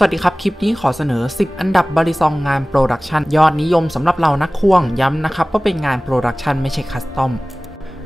สวัสดีครับ คลิปนี้ขอเสนอ 10 อันดับบาลิซองงาน production ยอดนิยมสำหรับเรานักควงย้ำนะครับว่าเป็นงาน production ไม่ใช่ custom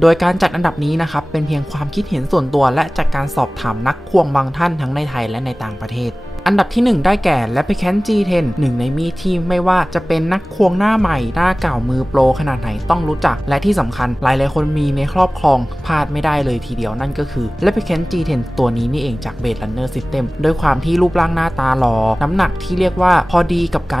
โดยการจัดอันดับนี้นะครับ เป็นเพียงความคิดเห็นส่วนตัวและจากการสอบถามนักควงบางท่านทั้งในไทยและในต่างประเทศ อันดับที่ 1 ได้แก่ Replicant G10 หนึ่งในมีดที่ไม่ว่าจะเป็นนักควงหน้าใหม่หน้าเก่ามือโปรขนาดไหนต้องรู้จัก และที่สำคัญหลายหลายคนมีในครอบครองพลาดไม่ได้เลยทีเดียวนั่นก็คือ Replicant G10 ตัวนี้นี่เองจาก b a s e Runner System ด้วยความที่รูปร่างหน้าตาหล่อน้ำหนักที่เรียกว่าพอดีกับกา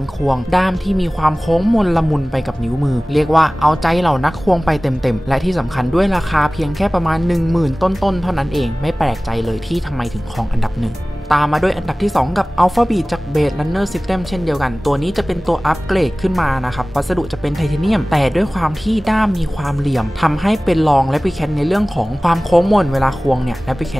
รควง ด้ามที่มีความโค้งมนละมุนไปกับนิ้วมือ เรียกว่าเอาใจเหล่านักควงไปเต็มๆ และที่สำคัญด้วยราคาเพียงแค่ประมาณ 10,000 ต้นๆ เท่านั้นเองไม่แปลกใจเลยที่ทำไมถึงครองอันดับหนึ่ง ตามมาด้วยอันดับที่ 2 กับ Alpha Beat จาก Base Runner System เช่นเดียวกัน ตัวนี้จะเป็นตัวอัปเกรดขึ้นมานะครับ วัสดุจะเป็นไทเทเนียม แต่ด้วยความที่ด้ามมีความเหลี่ยมทำให้เป็นรองและพิแคนในเรื่องของความโค้งมนเวลาควงเนี่ยและพิแค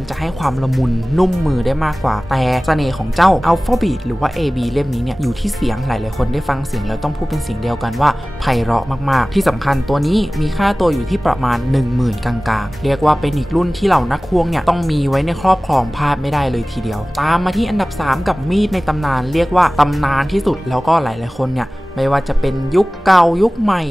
นจะให้ความละมุนนุ่มมือได้มากกว่า แต่เสน่ห์ของเจ้า Alpha Beat หรือว่า AB เล่มนี้เนี่ยอยู่ที่เสียงหลายๆคนได้ฟังเสียงแล้วต้องพูดเป็นเสียงเดียวกันว่าไพเราะมากๆ ที่สำคัญตัวนี้มีค่าตัวอยู่ที่ประมาณ 10,000 กลางๆ เรียกว่าเป็นอีกรุ่นที่เหล่านักควงเนี่ยต้องมีไว้ในครอบครองพลาดไม่ได้เลยทีเดียวตามมาที่อันดับ 3 กับมีดในตำนานเรียกว่าตำนานที่สุดแล้วก็หลายๆคนเนี่ยไม่ว่าจะเป็นยุคเก่ายุคใหม่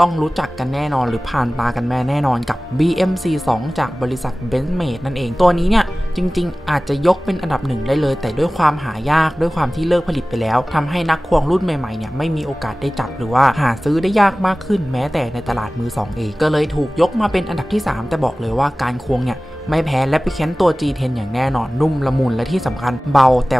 ต้องรู้จักกันแน่นอนหรือผ่านตากันแม่แน่นอนกับ BMC2 จากบริษัท b e n z m a d e นั่นเองตัวนี้เนี่ยจริง ๆ อาจจะยกเป็นอันดับหนึ่งได้เลย แต่ด้วยความหายากด้วยความที่เลิกผลิตไปแล้วทำให้นักควงรุ่นใหม่ๆเนี่ยไม่มีโอกาสได้จับหรือว่าหาซื้อได้ยากมากขึ้นแม้แต่ในตลาดมือ2เองก็เลยถูกยกมาเป็นอันดับที่ 3 แต่บอกเลยว่าการควงเนี่ย ไม่แพ้ Replicant ตัว G10 อย่างแน่นอนนุ่มละมุนและที่สำคัญเบาแต่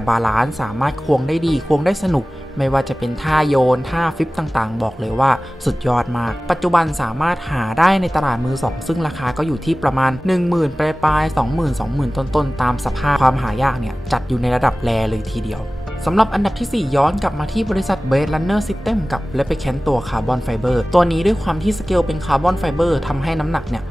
balance สามารถควงได้ดีควงได้สนุก ไม่ว่าจะเป็นท่าโยน ท่าฟิปต่างๆ บอกเลยว่าสุดยอดมาก ปัจจุบันสามารถหาได้ในตลาดมือ 2 ซึ่งราคาก็อยู่ที่ประมาณ 10,000ปลายปลาย20,000 20,000 ต้นๆ ตามสภาพความหายากเนี่ย จัดอยู่ในระดับ rare เลยทีเดียวสำหรับอันดับที่ 4 ย้อนกลับมาที่บริษัท Blade Runner System กับ Replicant ตัวคาร์บอนไฟเบอร์ตัวนี้ด้วยความที่สเกลเป็นคาร์บอนไฟเบอร์ทำให้น้ำหนักเนี่ย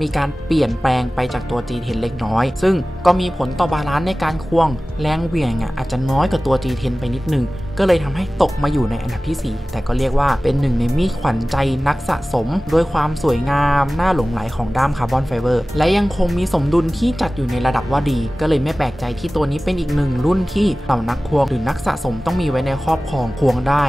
มีการเปลี่ยนแปลงไปจากตัว G10 เล็กน้อย ซึ่งก็มีผลต่อ balance ในการควงแรงเหวี่ยงอะอาจจะน้อยกว่าตัว G10 ไปนิดนึง ก็เลยทำให้ตกมาอยู่ในอันดับที่ 4 แต่ก็เรียกว่าเป็นหนึ่งในมีดขวัญใจนักสะสม ด้วยความสวยงามน่าหลงไหลของด้ามคาร์บอนไฟเบอร์ และยังคงมีสมดุลที่จัดอยู่ในระดับว่าดี ก็เลยไม่แปลกใจที่ตัวนี้เป็นอีกหนึ่งรุ่นที่เหล่านักควงหรือนักสะสมต้องมีไว้ในครอบครองควงได้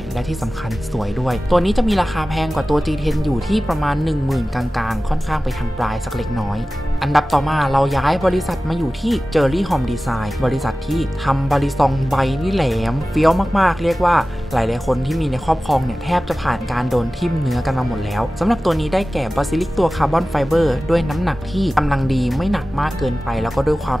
และที่สำคัญสวยด้วย ตัวนี้จะมีราคาแพงกว่าตัว G10 อยู่ที่ประมาณ 10,000 กลางๆ ค่อนข้างไปทางปลายสักเล็กน้อย อันดับต่อมาเราย้ายบริษัทมาอยู่ที่ Jerry Hom Design บริษัทที่ทำบาลิซองใบนี่แหลมเฟี้ยวมากๆเรียกว่าหลายๆคนที่มีในครอบครองเนี่ยแทบจะผ่านการโดนทิ่มเนื้อกันมาหมดแล้วสำหรับตัวนี้ได้แก่ Basilisk ตัวคาร์บอนไฟเบอร์ด้วยน้ำหนักที่กำลังดีไม่หนักมากเกินไป แล้วก็ด้วยความ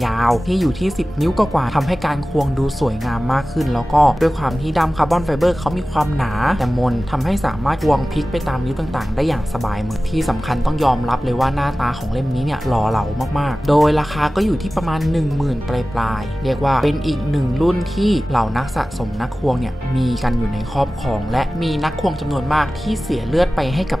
ยาวที่อยู่ที่ 10 นิ้วกว่าทำให้การควงดูสวยงามมากขึ้น แล้วก็ด้วยความที่ด้ามคาร์บอนไฟเบอร์เขามีความหนาแต่มนทำให้สามารถควงพลิกไปตามนิ้วต่างๆ ได้อย่างสบายมือที่สำคัญต้องยอมรับเลยว่าหน้าตาของเล่มนี้เนี่ยหล่อเหลามากๆ โดยราคาก็อยู่ที่ประมาณ 10,000 ปลายปลายเรียกว่าเป็นอีกหนึ่งรุ่นที่เหล่านักสะสมนักควงเนี่ยมีกันกันอยู่ในครอบครอง และมีนักควงจำนวนมากที่เสียเลือดไปให้กับ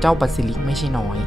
เจ้า Basilisk ไม่ใช่น้อย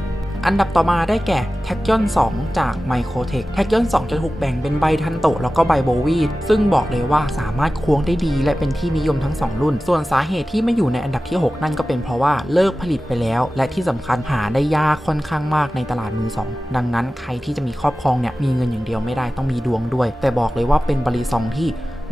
อันดับต่อมาได้แก่ Tachyon 2 จาก Microtech Tachyon 2 จะถูกแบ่งเป็นใบ tanto แล้วก็ใบ bowie ซึ่งบอกเลยว่าสามารถควงได้ดี และเป็นที่นิยมทั้ง 2 รุ่น ส่วนสาเหตุที่ไม่อยู่ในอันดับที่ 6 นั่นก็เป็นเพราะว่าเลิกผลิตไปแล้ว และที่สำคัญหาได้ยากค่อนข้างมากในตลาดมือ 2 ดังนั้นใครที่จะมีครอบครองเนี่ยมีเงินอย่างเดียวไม่ได้ต้องมีดวงด้วย แต่บอกเลยว่าเป็นบาลิซองที่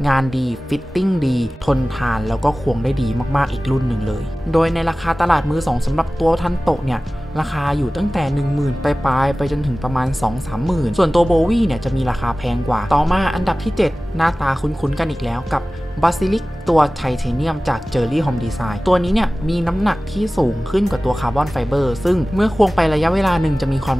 งานดี fitting ดี ทนทานแล้วก็ควงได้ดีมากๆอีกรุ่นหนึ่งเลย โดยในราคาตลาดมือสองสำหรับตัว tanto เนี่ย ราคาอยู่ตั้งแต่ 10,000 ไปปลายไปจนถึงประมาณ 2-3 หมื่น ส่วนตัว bowie เนี่ยจะมีราคาแพงกว่า ต่อมาอันดับที่ 7 หน้าตาคุ้นๆกันอีกแล้วกับ Basilisk ตัวไทเทเนียมจาก Jerry Hom Design ตัวนี้เนี่ยมีน้ำหนักที่สูงขึ้นกว่าตัวคาร์บอนไฟเบอร์ซึ่งเมื่อควงไประยะเวลาหนึ่งจะมีความ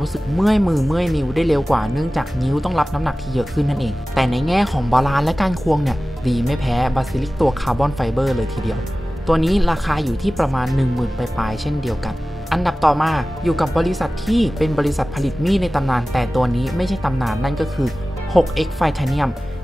รู้สึกเมื่อยมือเมื่อยนิ้วได้เร็วกว่าเนื่องจากนิ้วต้องรับน้ำหนักที่เยอะขึ้นนั่นเอง แต่ในแง่ของ balance และการควงเนี่ยดีไม่แพ้ Basilisk ตัวคาร์บอนไฟเบอร์เลยทีเดียว ตัวนี้ราคาอยู่ที่ประมาณ 10,000ปลายๆเช่นเดียวกันอันดับต่อมาอยู่กับบริษัทที่เป็นบริษัทผลิตมีดในตำนานแต่ตัวนี้ไม่ใช่ตำนานนั่นก็คือ 6x ไฟเ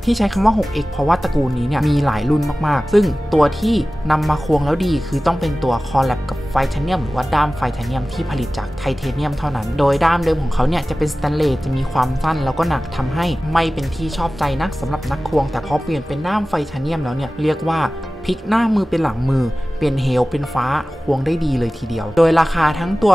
ที่ใช้คำว่า 6x เพราะว่าตระกูลนี้เนี่ยมีหลายรุ่นมากๆ ซึ่งตัวที่นำมาควงแล้วดี คือต้องเป็นตัว collab กับ Flytanium หรือว่าด้าม Flytanium ที่ผลิตจากไทเทเนียมเท่านั้น โดยด้ามเดิมของเขาเนี่ยจะเป็นสแตนเลสจะมีความสั้นแล้วก็หนักทำให้ไม่เป็นที่ชอบใจนักสำหรับนักควง แต่พอเปลี่ยนเป็นด้าม Flytanium แล้วเนี่ยเรียกว่าพลิกหน้ามือเป็นหลังมือ เป็นเหวเป็นฟ้าควงได้ดีเลยทีเดียว โดยราคาทั้งตัว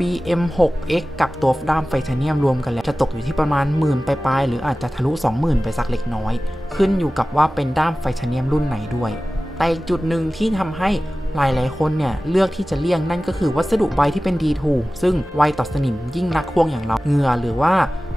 BM6X กับตัวด้าม Flytanium รวมกันแล้ว จะตกอยู่ที่ประมาณหมื่นปลายๆหรืออาจจะทะลุ 20,000 ไปสักเล็กน้อย ขึ้นอยู่กับว่าเป็นด้าม Flytanium รุ่นไหนด้วย แต่อีกจุดหนึ่งที่ทำให้ หลายหลายคนเนี่ยเลือกที่จะเลี่ยงนั่นก็คือวัสดุใบที่เป็น D2 ซึ่งไวต่อสนิมยิ่งนักควงอย่างเราเหงื่อหรือว่า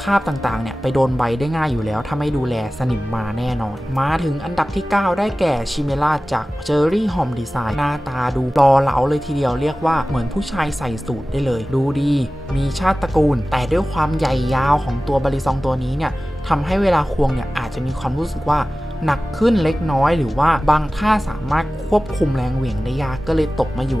คาบต่างๆเนี่ยไปโดนใบได้ง่ายอยู่แล้ว ถ้าไม่ดูแลสนิมมาแน่นอน มาถึงอันดับที่ 9 ได้แก่ชิเมล่าจากเจอรี่ฮอมดีไซน์หน้าตาดูรอเหลาเลยทีเดียวเรียกว่าเหมือนผู้ชายใส่สูตรได้เลย ดูดี มีชาติตระกูล แต่ด้วยความใหญ่ยาวของตัวบริซองตัวนี้เนี่ยทำให้เวลาควงเนี่ยอาจจะมีความรู้สึกว่า หนักขึ้นเล็กน้อย หรือว่าบางท่าสามารถควบคุมแรงเหวี่ยงได้ยากก็เลยตกมาอยู่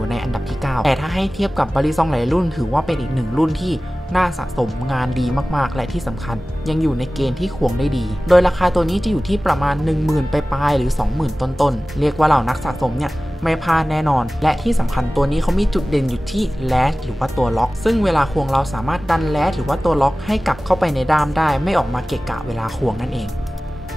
ในอันดับที่ 9 แต่ถ้าให้เทียบกับบริซองหลายรุ่น ถือว่าเป็นอีกหนึ่งรุ่นที่น่าสะสมงานดีมากๆ และที่สำคัญ ยังอยู่ในเกณฑ์ที่ควงได้ดี โดยราคาตัวนี้จะอยู่ที่ประมาณ 10,000 ไปปลายหรือ 20,000 ต้นๆ เรียกว่าเหล่านักสะสมเนี่ยไม่พลาดแน่นอน และที่สำคัญตัวนี้เขามีจุดเด่นอยู่ที่ latch หรือว่าตัวล็อก ซึ่งเวลาควงเราสามารถดัน latch หรือว่าตัวล็อกให้กลับเข้าไปในด้ามได้ ไม่ออกมาเกะกะเวลาควงนั่นเอง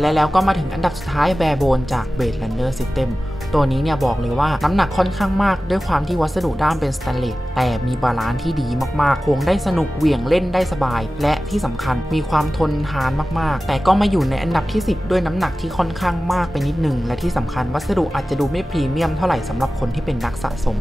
และแล้วก็มาถึงอันดับสุดท้ายแบร์โบนจากเบ l แลนเดอร์ซิสเต็มตัวนี้เนี่ยบอกเลยว่าน้ำหนักค่อนข้างมากด้วยความที่วัสดุด้ามเป็นสแตนเลสแต่มี balance ที่ดีมากๆ คงได้สนุกเหวี่ยงเล่นได้สบาย และที่สำคัญมีความทนทานมากๆ แต่ก็มาอยู่ในอันดับที่ 10 ด้วยน้ำหนักที่ค่อนข้างมากไปนิดนึง และที่สำคัญวัสดุอาจจะดูไม่พรีเมียมเท่าไหร่สำหรับคนที่เป็นนักสะสม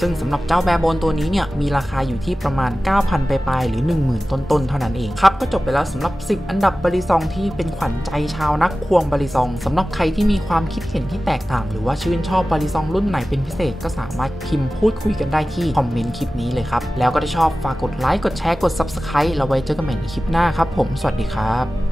ซึ่งสำหรับเจ้าแบร์โบนตัวนี้เนี่ยมีราคาอยู่ที่ประมาณ 9,000 ไปปลายหรือ 10,000 ต้นๆ เท่านั้นเองครับ ก็จบไปแล้วสำหรับ 10 อันดับบริซองที่เป็นขวัญใจชาวนักควงบริซองสำหรับใครที่มีความคิดเห็นที่แตกต่าง หรือว่าชื่นชอบบริซองรุ่นไหนเป็นพิเศษก็สามารถพิมพ์พูดคุยกันได้ที่คอมเมนต์คลิปนี้เลยครับแล้วก็ถ้าชอบฝากกดไลค์กดแชร์กด Subscribe แล้วไว้เจอกันใหม่ในคลิปหน้าครับผมสวัสดีครับ